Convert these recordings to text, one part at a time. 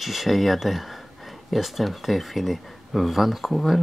Dzisiaj jadę, jestem w tej chwili w Vancouver.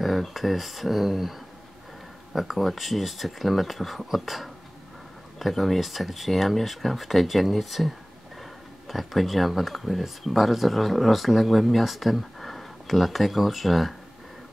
E, To jest e, około 30 km od tego miejsca, gdzie ja mieszkam, w tej dzielnicy. Tak jak powiedziałem, Vancouver jest bardzo ro- rozległym miastem, dlatego że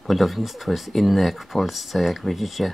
budownictwo jest inne jak w Polsce. Jak widzicie,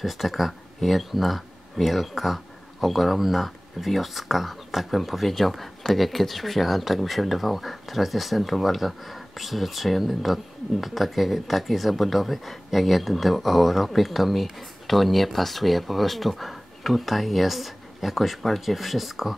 to jest taka jedna wielka, ogromna wioska, tak bym powiedział. Tak jak kiedyś przyjechałem, tak mi się wydawało. Teraz jestem tu bardzo przyzwyczajony do, do takiej, takiej zabudowy. Jak jadę do Europy, to mi to nie pasuje. Po prostu tutaj jest jakoś bardziej wszystko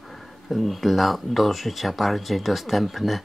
dla, do życia bardziej dostępne,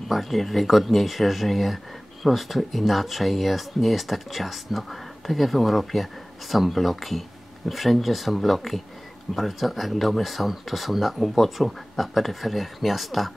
bardziej wygodniej się żyje, po prostu inaczej jest, nie jest tak ciasno. Tak jak w Europie są bloki, wszędzie są bloki, bardzo jak domy są, to są na uboczu, na peryferiach miasta,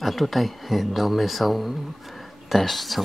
a tutaj y, domy są też są,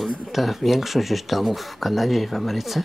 większość domów w Kanadzie i w Ameryce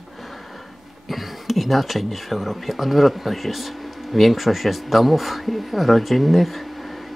inaczej niż w Europie. Odwrotność jest. Większość jest domów rodzinnych,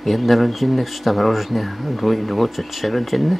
jednorodzinnych, czy tam różnie, dwu, dwu czy trzyrodzinnych,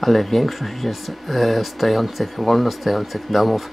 ale większość jest e, stojących, wolno stojących domów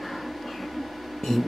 i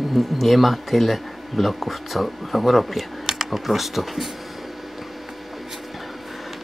nie ma tyle bloków co w Europie. Po prostu.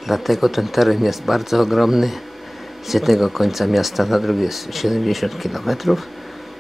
Dlatego ten teren jest bardzo ogromny. Z jednego końca miasta na drugi jest 70 km.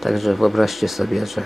Także wyobraźcie sobie, że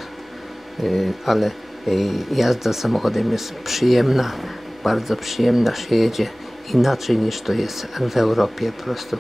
y, ale y, jazda samochodem jest przyjemna, bardzo przyjemna się jedzie inaczej niż to jest w Europie po prostu.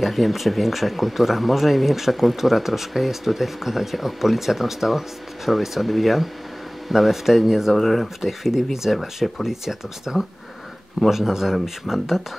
Ja wiem, czy większa kultura, może i większa kultura troszkę jest tutaj w Kanadzie. O, policja tam stała, z prawej strony widziałem. Nawet wtedy nie założyłem, w tej chwili widzę właśnie policja tam stała. Można zarobić mandat.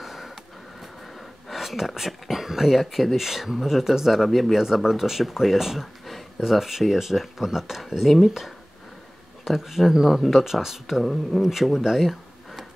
Także, a ja kiedyś może też zarobię, bo ja za bardzo szybko jeżdżę. Ja zawsze jeżdżę ponad limit. Także no, do czasu to mi się udaje,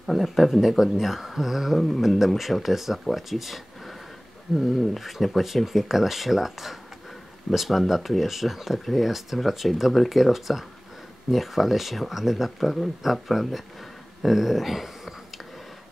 ale pewnego dnia e, będę musiał też zapłacić. Mm, Już nie płaciłem kilkanaście lat. Bez mandatu jeżdżę. Także ja jestem raczej dobry kierowca. Nie chwalę się, ale naprawdę, naprawdę e,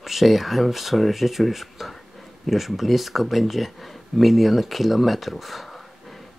przejechałem w swoim życiu już, już blisko będzie milion kilometrów.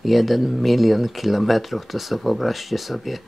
Jeden milion kilometrów to sobie wyobraźcie sobie,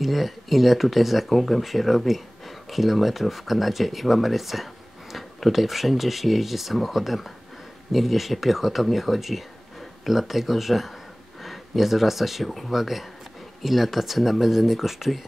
ile, ile tutaj za kółkiem się robi kilometrów w Kanadzie i w Ameryce. Tutaj wszędzie się jeździ samochodem, nigdzie się piechotą nie chodzi, dlatego że nie zwraca się uwagę, ile ta cena benzyny kosztuje.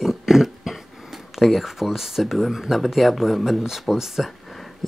tak jak w Polsce byłem, nawet ja byłem, będąc w Polsce,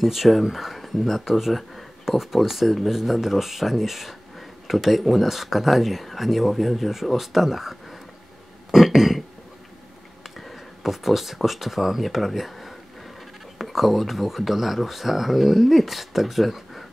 liczyłem na to, że bo w Polsce jest benzyna droższa niż tutaj u nas w Kanadzie, a nie mówiąc już o Stanach. bo w Polsce kosztowała mnie prawie około 2 dolarów za litr, także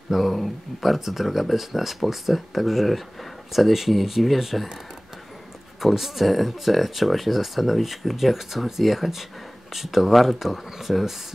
no bardzo droga benzyna w Polsce, także wcale się nie dziwię, że w Polsce trze- trzeba się zastanowić, gdzie chcą zjechać, czy to warto,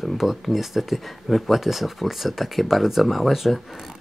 bo niestety wypłaty są w Polsce takie bardzo małe, że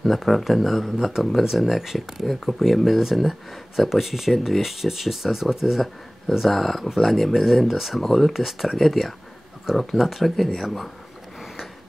naprawdę na, na tą benzynę, jak się kupuje benzynę, zapłacicie 200-300 zł za, za wlanie benzyny do samochodu, to jest tragedia, okropna tragedia, bo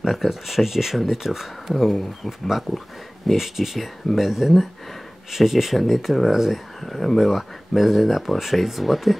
na przykład 60 litrów w baku mieści się benzyny. 60 litrów razy była benzyna po 6 zł,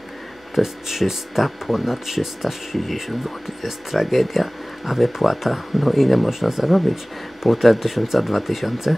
to jest 300, ponad 360 zł. To jest tragedia, a wypłata, no ile można zarobić? Półtora tysiąca, dwa tysiące?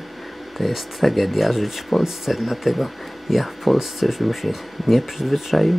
To jest tragedia żyć w Polsce, dlatego ja w Polsce już bym się nie przyzwyczaił,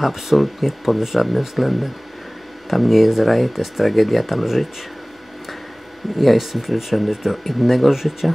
absolutnie pod żadnym względem. Tam nie jest raj, to jest tragedia tam żyć. Ja jestem przyzwyczajony do innego życia,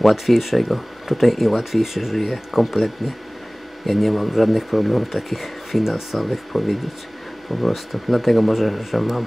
łatwiejszego. Tutaj i łatwiej się żyje kompletnie. Ja nie mam żadnych problemów takich finansowych powiedzieć. Po prostu. Dlatego może, że mam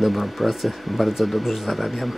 dobrą pracę, bardzo dobrze zarabiam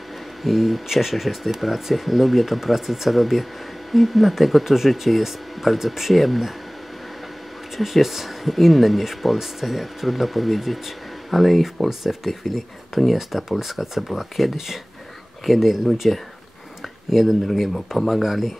i cieszę się z tej pracy. Lubię tą pracę, co robię i dlatego to życie jest bardzo przyjemne. Chociaż jest inne niż w Polsce, jak trudno powiedzieć, ale i w Polsce w tej chwili to nie jest ta Polska, co była kiedyś, kiedy ludzie jeden drugiemu pomagali.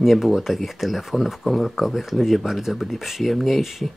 Nie było takich telefonów komórkowych, ludzie bardzo byli przyjemniejsi,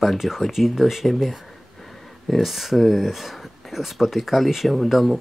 bardziej chodzili do siebie, spotykali się w domu,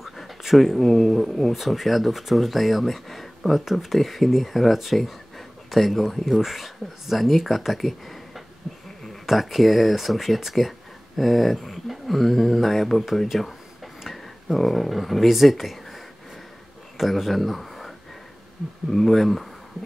u, u sąsiadów, czy u znajomych, bo to w tej chwili raczej tego już zanika, taki, takie sąsiedzkie, e, no ja bym powiedział, wizyty. Także no, byłem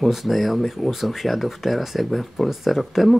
u znajomych, u sąsiadów teraz, jak byłem w Polsce rok temu,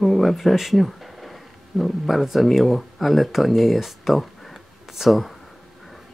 we wrześniu. No, bardzo miło, ale to nie jest to, co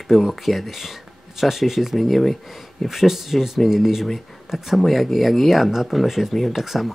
było kiedyś. Czasy się zmieniły i wszyscy się zmieniliśmy. Tak samo jak, jak i ja, na pewno się zmieniłem tak samo.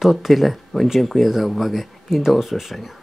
To tyle. Dziękuję za uwagę i do usłyszenia.